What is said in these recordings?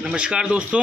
नमस्कार दोस्तों,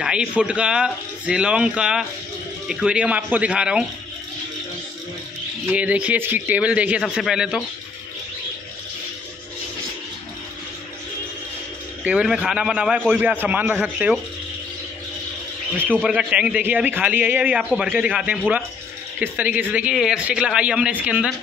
ढाई फुट का जेलोंग का एक्वेरियम आपको दिखा रहा हूँ। ये देखिए, इसकी टेबल देखिए सबसे पहले तो। टेबल में खाना बना हुआ है, कोई भी आप सामान रख सकते हो। इसके ऊपर का टैंक देखिए, अभी खाली है अभी आपको भर के दिखाते हैं पूरा। किस तरीके से देखिए एयर स्टिक लगाई हमने इसके अंदर।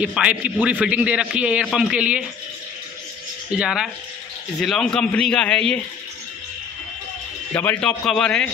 ये पाइप की पूरी फिटिंग दे रखी है एयर पंप के लिए। जा रहा है। जिलोंग कंपनी का है ये। डबल टॉप कवर है।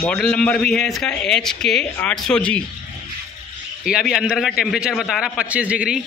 मॉडल नंबर भी है इसका एच के आठ सौ जी ये अभी अंदर का टेम्परेचर बता रहा, पच्चीस डिग्री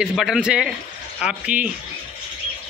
इस बटन से आपकी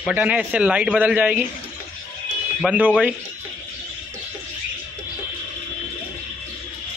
बटन है, इससे लाइट बदल जाएगी। बंद हो गई।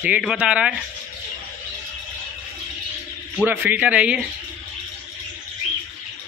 डेट बता रहा है। पूरा फ़िल्टर है ये।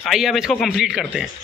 आइए अब इसको कंप्लीट करते हैं।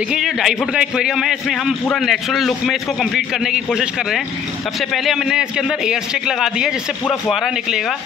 देखिए जो ढाई फुट का एक्वेरियम है, इसमें हम पूरा नेचुरल लुक में इसको कंप्लीट करने की कोशिश कर रहे हैं। सबसे पहले हमने इसके अंदर एयर स्टिक लगा दी है, जिससे पूरा फुहारा निकलेगा।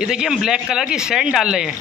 ये देखिए, हम ब्लैक कलर की सैंड डाल रहे हैं।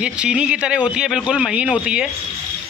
ये चीनी की तरह होती है, बिल्कुल महीन होती है।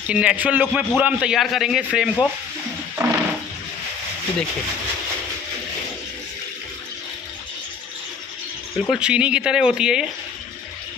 कि नेचुरल लुक में पूरा हम तैयार करेंगे इस फ्रेम को। ये देखिए। बिल्कुल चीनी की तरह होती है ये।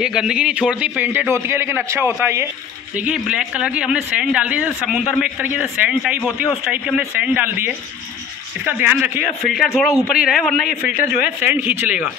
ये गंदगी नहीं छोड़ती पेंटेड होती है, लेकिन अच्छा होता है ये। देखिए ब्लैक कलर की हमने सैंड डाल दी है। समुद्र में एक तरीके से सैंड टाइप होती है, उस टाइप की हमने सैंड डाल दी है। इसका ध्यान रखिएगा फ़िल्टर थोड़ा ऊपर ही रहे, वरना ये फ़िल्टर जो है सैंड खींच लेगा।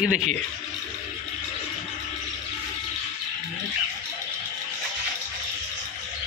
ये देखिए।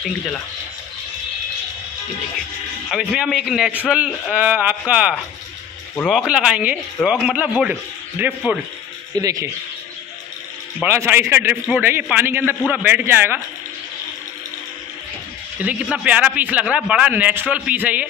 पिंक जला। ये देखिए। अब इसमें हम एक नेचुरल आपका रॉक लगाएँगे। रॉक मतलब वुड ड्रिफ्ट वुड ये देखिए। बड़ा साइज़ का ड्रिफ्ट बोर्ड है, ये पानी के अंदर पूरा बैठ जाएगा। देखिए कितना प्यारा पीस लग रहा है, बड़ा नेचुरल पीस है ये।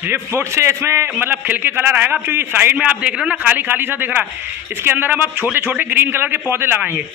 ड्रिफ्ट वुड से इसमें मतलब खिलके कलर आएगा। अब जो ये साइड में आप देख रहे हो ना खाली खाली सा दिख रहा है, इसके अंदर हम आप छोटे छोटे ग्रीन कलर के पौधे लगाएँगे।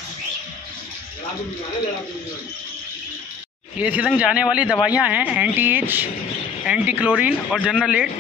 ये संग जाने वाली दवाइयाँ हैं एंटी एच एंटी क्लोरीन और जनरल एड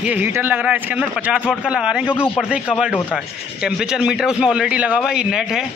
ये हीटर लग रहा है इसके अंदर 50 वोट का लगा रहे हैं क्योंकि ऊपर से ही कवर्ड होता है। टेम्परेचर मीटर उसमें ऑलरेडी लगा हुआ है, ये नेट है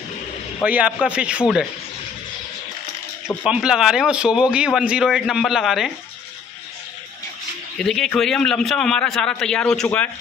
और ये आपका फ़िश फ़ूड है। तो पंप लगा रहे हैं और सोबोगी 108 नंबर लगा रहे हैं। ये देखिए एक्वेरियम लमसम हमारा सारा तैयार हो चुका है।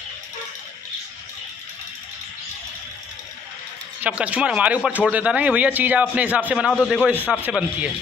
सब कस्टमर हमारे ऊपर छोड़ देता ना भैया, चीज़ आप अपने हिसाब से बनाओ तो देखो, इस हिसाब से बनती है।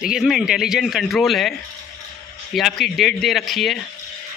देखिए, इसमें इंटेलिजेंट कंट्रोल है। ये आपकी डेट दे रखी है।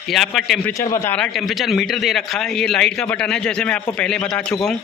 ये आपका टेम्परेचर बता रहा है। टेम्परेचर मीटर दे रखा है। ये लाइट का बटन है, जैसे मैं आपको पहले बता चुका हूँ।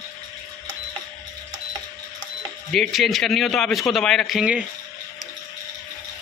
डेट चेंज करनी हो तो आप इसको दबाए रखेंगे।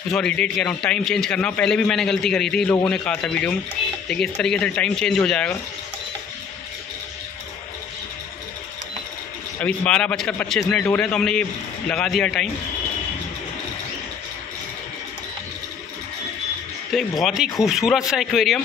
सॉरी डेट कह रहा हूँ। टाइम चेंज करना हो। पहले भी मैंने गलती करी थी, लोगों ने कहा था वीडियो में। देखिए, इस तरीके से टाइम चेंज हो जाएगा। अभी बारह बजकर पच्चीस मिनट हो रहे हैं तो हमने ये लगा दिया टाइम तो एक बहुत ही खूबसूरत सा एक्वेरियम।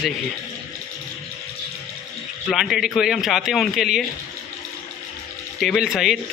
देखिए। प्लांटेड एक्वेरियम चाहते हैं उनके लिए। टेबल सहित।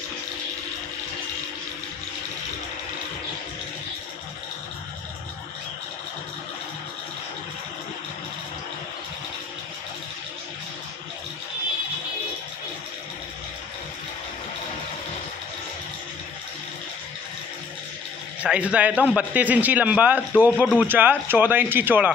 साइज़ बता देता हूँ, बत्तीस इंची लंबा, दो फुट ऊँचा, चौदह इंची चौड़ा।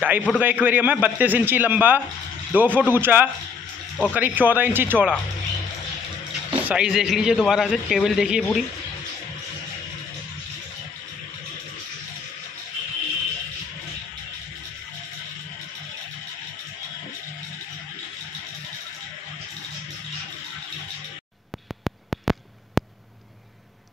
ढाई फुट का एक्वेरियम है, बत्तीस इंची लंबा, दो फुट ऊँचा और करीब चौदह इंची चौड़ा। साइज़ देख लीजिए दोबारा से टेबल देखिए पूरी।